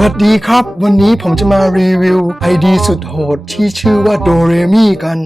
วัสดีครับ วันนี้ผมจะมารีวิว ID สุดโหดที่ชื่อว่าโดเรมี่กัน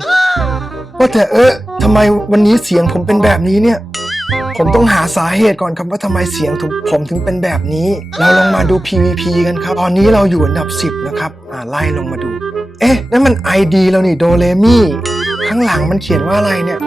ว่าแต่เอ๊ะทำไมวันนี้เสียงผมเป็นแบบนี้เนี่ย ผมต้องหาสาเหตุก่อนครับว่าทำไมเสียงผมถึงเป็นแบบนี้ เราลองมาดู PVP กันครับ ตอนนี้เราอยู่อันดับ 10 นะครับอ่าไล่ลงมาดู เอ๊ะนั่นมัน ID แล้วนี่โดเรมี่ข้างหลังมันเขียนว่าอะไรเนี่ย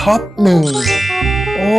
ท็อปหนึ่ง โอ้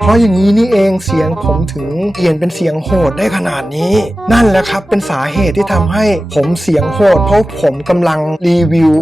เพราะอย่างนี้นี่เองเสียงผมถึงเปลี่ยนเป็นเสียงโหดได้ขนาดนี้ นั่นแหละครับเป็นสาเหตุที่ทำให้ผมเสียงโหด เพราะผมกำลังรีวิว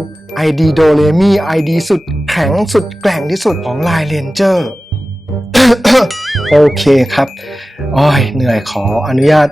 ID โดเรมี ID สุดแข็งสุดแกร่งที่สุดของ Line Ranger โอเคครับอ้อยเหนื่อยขออนุญาต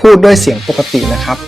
พูดด้วยเสียงปกตินะครับ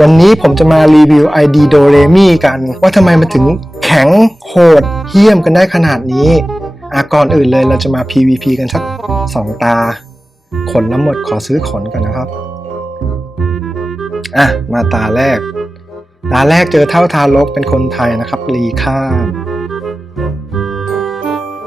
วันนี้ผมจะมารีวิว ID โดเรมีกัน ว่าทำไมมันถึงแข็งโหดเหี้ยมกันได้ขนาดนี้ อาก่อนอื่นเลยเราจะมา PVP กันสักสองตา ขนน้ำหมดขอซื้อขนกันนะครับ อะ มาตาแรก ตาแรกเจอเท่าทารกเป็นคนไทยนะครับ รีข้าม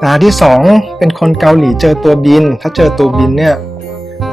ตาที่สองเป็นคนเกาหลีเจอตัวบิน ถ้าเจอตัวบินเนี่ย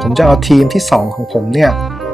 ผมจะเอาทีมที่สองของผมเนี่ย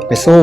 ไปสู้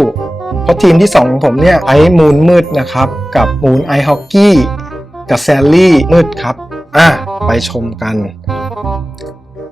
เพราะทีมที่สองของผมเนี่ยไอมูนมืดนะครับ กับมูนไอฮอกกี้กับแซลลี่มืดครับ อะไปชมกัน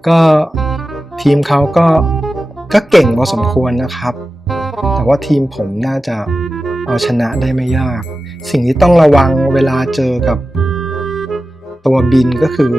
ก็ทีมเขาก็ก็เก่งพอสมควรนะครับ แต่ว่าทีมผมน่าจะเอาชนะได้ไม่ยาก สิ่งที่ต้องระวังเวลาเจอกับตัวบินก็คือ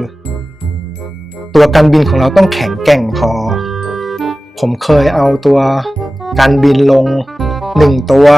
ตัวกันบินของเราต้องแข็งแกร่งพอ ผมเคยเอาตัวกันบินลงหนึ่งตัว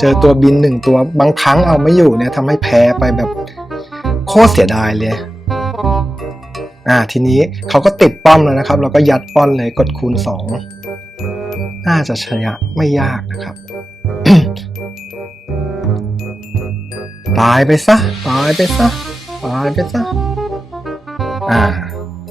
เจอตัวบินหนึ่งตัวบางครั้งเอาไม่อยู่เนี่ยทำให้แพ้ไปแบบ โคตรเสียดายเลย อ่า ทีนี้เขาก็ติดป้อมแล้วนะครับ เราก็ยัดป้อมเลยกดคูณ 2 น่าจะชนะไม่ยากนะครับ ตายไปซะ ตายไปซะ ตายไปซะ อ่า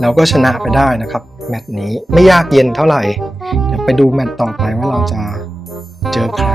เราก็ชนะไปได้นะครับ แมตช์นี้ไม่ยากเย็นเท่าไหร่ เดี๋ยวไปดูแมตช์ต่อไปว่าเราจะเจอใคร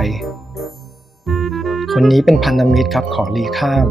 คนนี้เป็นพันธมิตรครับขอรีข้าม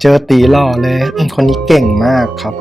เจอตีหล่อเลย คนนี้เก่งมากครับ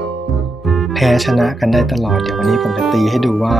แพ้ชนะกันได้ตลอด เดี๋ยววันนี้ผมจะตีให้ดูว่า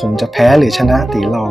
ผมจะแพ้หรือชนะตีหล่อ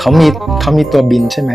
เขามีเขามีตัวบินใช่ไหม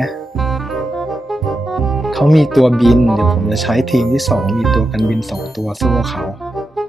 เขามีตัวบิน เดี๋ยวผมจะใช้ทีมที่สองมีตัวกันบินสองตัวสู้เขา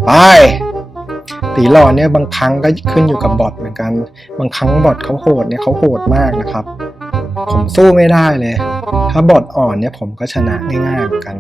ไปตีหล่อเนี่ยบางครั้งก็ขึ้นอยู่กับบอทเหมือนกัน บางครั้งบอทเขาโหดเนี่ยเขาโหดมากนะครับ ผมสู้ไม่ได้เลย ถ้าบอทอ่อนเนี่ยผมก็ชนะง่ายๆเหมือนกัน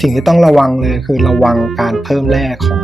สิ่งที่ต้องระวังเลยคือระวังการเพิ่มแร่ของ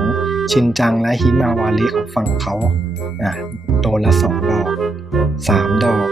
ชินจังและฮิมาวาริของฝั่งเขาอะโดนละสองดอกสามดอก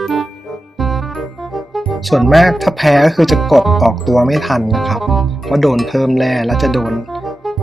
ส่วนมากถ้าแพ้ก็คือจะกดออกตัวไม่ทันนะครับเพราะโดนเพิ่มแร่แล้วจะโดน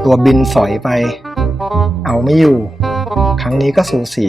ตัวบินสอยไป เอาไม่อยู่ ครั้งนี้ก็สูสี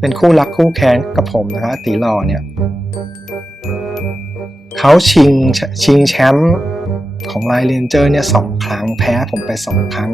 เป็นคู่รักคู่แค้นกับผมนะครับตีหล่อเนี่ย เขาชิงชิงแชมป์ของไลเรนเจอร์เนี่ยสองครั้งแพ้ผมไปสองครั้ง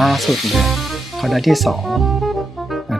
ล่าสุดเลยเขาได้ที่สอง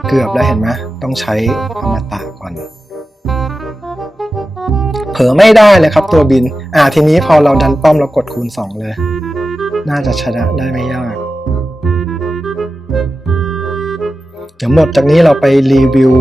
เกือบแล้วเห็นไหมต้องใช้อมตะก่อนเผลอไม่ได้เลยครับตัวบิน อ่าทีนี้พอเราดันป้อมเรากดคูณ 2 เลย น่าจะชนะได้ไม่ยาก เดี๋ยวหมดจากนี้เราไปรีวิว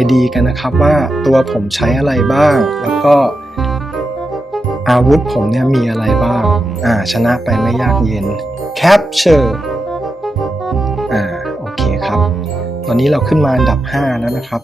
ID กันนะครับว่าตัวผมใช้อะไรบ้าง แล้วก็ อาวุธผมเนี่ยมีอะไรบ้าง อ่า ชนะไปไม่ยากเย็น Capture อ่า โอเคครับ ตอนนี้เราขึ้นมาอันดับ 5 แล้วนะครับ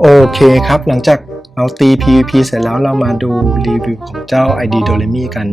โอเคครับ หลังจากเราตี PVP เสร็จแล้วเรามาดูรีวิวของเจ้า ID d o r e m i กัน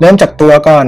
เริ่มจากตัวก่อน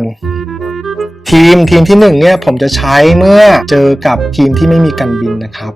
ทีมทีมที่หนึ่งเนี่ยผมจะใช้เมื่อเจอกับทีมที่ไม่มีกันบินนะครับ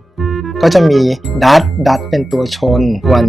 ก็จะมีดัตดัตเป็นตัวชน วัน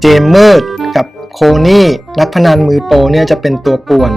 เจมมืดกับโคนี่นักพนันมือโปรเนี่ยจะเป็นตัวป่วน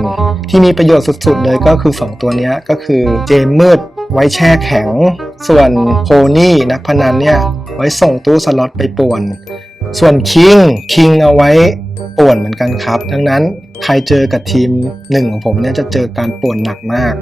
ที่มีประโยชน์สุดๆ เลยก็คือ 2 ตัวนี้ก็คือเจมมืดไว้แช่แข็ง ส่วนโคนี่นักพนันเนี่ยไว้ส่งตู้สล็อตไปป่วน ส่วนคิงคิงเอาไว้ป่วนเหมือนกันครับ ดังนั้น ใครเจอกับทีมหนึ่งของผมเนี่ยจะเจอการป่วนหนักมาก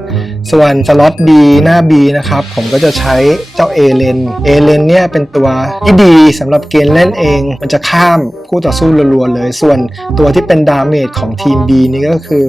ส่วนสล็อต B หน้า B นะครับ ผมก็จะใช้เจ้าเอเลนเอเลนเนี่ยเป็นตัวที่ดีสำหรับเกณฑ์เล่นเอง มันจะข้ามคู่ต่อสู้รัวๆเลย ส่วนตัวที่เป็นดาเมจของทีม B นี่ก็คือ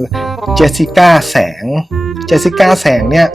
เจสสิก้าแสง เจสสิก้าแสงเนี่ย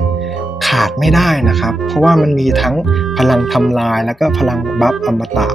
ขาดไม่ได้นะครับ เพราะว่ามันมีทั้งพลังทำลายแล้วก็พลังบัฟอมตะ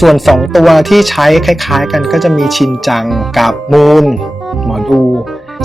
ส่วน 2 ตัวที่ใช้คล้าย ๆ กันก็จะมีชินจังกับมูนหมอดู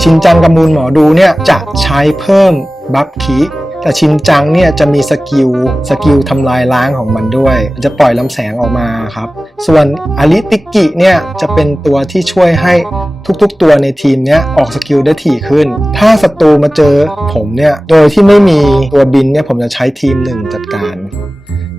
ชินจังกับมูนหมอดูเนี่ยจะใช้เพิ่มบัฟคิแต่ชินจังเนี่ยจะมีสกิลสกิลทำลายล้างของมันด้วย จะปล่อยลำแสงออกมาครับ ส่วนอลิติกิเนี่ยจะเป็นตัวที่ช่วยให้ทุกๆ ตัวในทีมเนี้ยออกสกิลได้ถี่ขึ้น ถ้าศัตรูมาเจอผมเนี่ยโดยที่ไม่มีตัวบินเนี่ยผมจะใช้ทีมหนึ่งจัดการ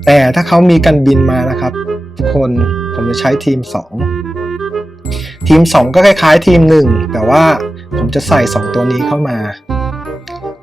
แต่ถ้าเขามีกันบินมานะครับ คนผมจะใช้ทีม 2 ทีม 2 ก็คล้ายๆทีม 1 แต่ว่าผมจะใส่ 2 ตัวนี้เข้ามา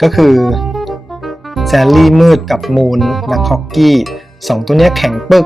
ก็คือแซลลี่มืดกับมูนนักฮอกกี้สองตัวนี้แข็งปึก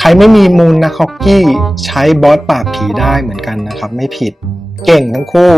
ใครไม่มีมูนนักฮอกกี้ใช้บอสปราบผีได้เหมือนกันนะครับ ไม่ผิดเก่งทั้งคู่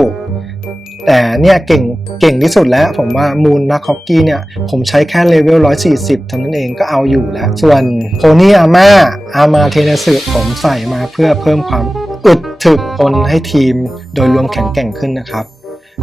แต่เนี่ยเก่งเก่งที่สุดแล้ว ผมว่ามูนนักฮอกกี้เนี่ย ผมใช้แค่เลเวล 140เท่านั้นเองก็เอาอยู่แล้ว ส่วนโพนี่อาม่าอามาเทเนสึผมใส่มาเพื่อเพิ่มความอึดถึกทนให้ทีม โดยรวมแข็งแกร่งขึ้นนะครับ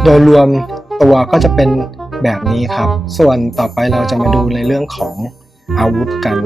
โดยรวมตัวก็จะเป็นแบบนี้ครับ ส่วนต่อไปเราจะมาดูในเรื่องของอาวุธกัน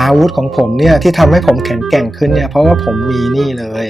อาวุธของผมเนี่ยที่ทำให้ผมแข็งแกร่งขึ้นเนี่ยเพราะว่าผมมีนี่เลย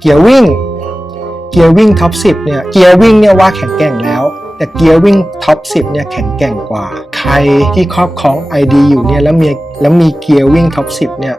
เกียร์วิ่ง เกียร์วิ่งท็อป10เนี่ยเกียร์วิ่งเนี่ยว่าแข็งแกร่งแล้ว แต่เกียร์วิ่งท็อป10เนี่ยแข็งแกร่งกว่า ใครที่ครอบครอง ID อยู่เนี่ยแล้วมีแล้วมีเกียร์วิ่งท็อป10เนี่ย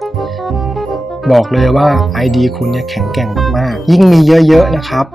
บอกเลยว่า ID คุณเนี่ยแข็งแกร่งมากๆยิ่งมีเยอะๆนะครับ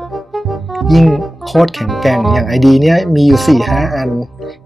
ยิ่งโคตรแข็งแกร่งอย่าง ID เนี่ยมีอยู่ 4 5 อัน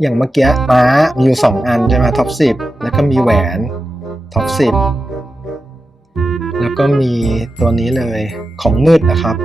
อย่างเมื่อกี้ม้ามีอยู่ 2 อันใช่ไหมท็อป10 แล้วก็มีแหวนท็อป10 แล้วก็มีตัวนี้เลยของมืดนะครับ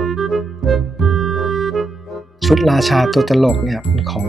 ชุดราชาตัวตลกเนี่ยเป็นของ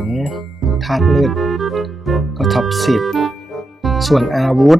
ธาตุมืด ก็ท็อป10ส่วนอาวุธ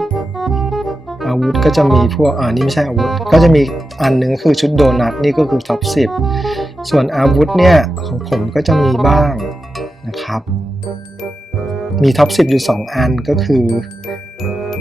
อาวุธก็จะมีพวกอ่านี่ไม่ใช่อาวุธ ก็จะมีอันหนึ่งคือชุดโดนัทนี่ก็คือท็อป10ส่วนอาวุธเนี่ยของผมก็จะมีบ้างนะครับ มีท็อป10อยู่ 2 อันก็คือ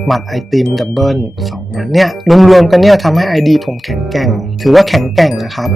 หมัดไอติมดับเบิลสองอันเนี่ยรวมๆกันเนี่ยทำให้ ID ผมแข็งแกร่ง ถือว่าแข็งแกร่งนะครับ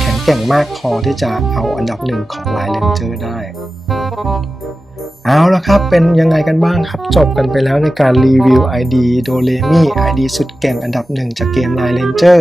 แข็งแกร่งมากพอที่จะเอาอันดับหนึ่งของไลน์เลนเจอร์ได้ เอาละครับ เป็นยังไงกันบ้างครับ จบกันไปแล้วในการรีวิว ID โดเรมี่ ID สุดเก่งอันดับหนึ่งจากเกม Line Ranger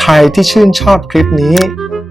ใครที่ชื่นชอบคลิปนี้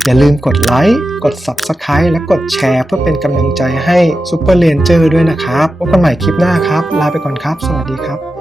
อย่าลืมกดไลค์กด Subscribe และกดแชร์ เพื่อเป็นกำลังใจให้ Super Ranger ด้วยนะครับพบกันใหม่คลิปหน้าครับ ลาไปก่อนครับ สวัสดีครับ